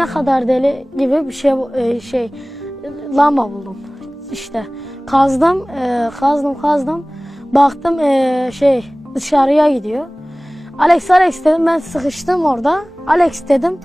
ne kadar deli gibi bir şey e, şey lamba buldum. İşte kazdım, e, kazdım, kazdım. Baktım e, şey dışarıya gidiyor. Alex Alex dedim ben sıkıştım orada. Alex dedim.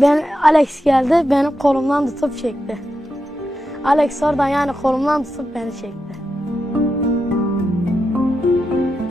Ben Alex geldi beni kolumdan tutup çekti. Alex oradan yani kolumdan tutup beni çekti.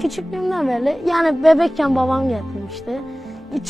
Küçüklüğümden beri yani bebekken babam getirmişti.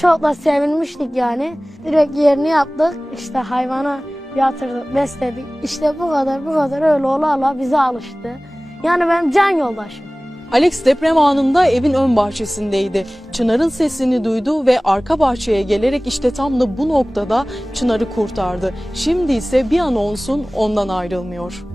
Çok da sevinmiştik yani. Direkt yerini yaptık. İşte hayvana yatırdık, besledik. İşte bu kadar bu kadar öyle ola ola bize alıştı. Yani benim can yoldaşım. Alex deprem anında evin ön bahçesindeydi. Çınar'ın sesini duydu ve arka bahçeye gelerek işte tam da bu noktada Çınar'ı kurtardı. Şimdi ise bir an olsun ondan ayrılmıyor.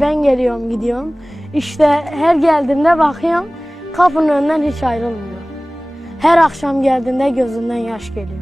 Ben geliyorum gidiyorum. İşte her geldiğimde bakıyorum kapının önünden hiç ayrılmıyor. Her akşam geldiğinde gözünden yaş geliyor.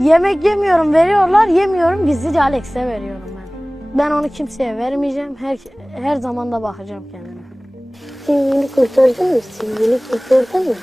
Yemek yemiyorum veriyorlar yemiyorum gizlice Alex'e veriyorum ben. Ben onu kimseye vermeyeceğim. Her, her zaman da bakacağım kendime. Sen kurtardın mı? Sen kurtardın mı?